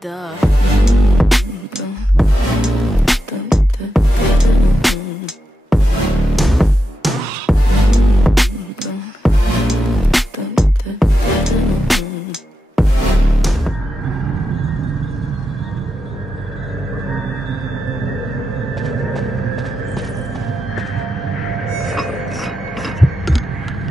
Duh.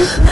Mm-hmm.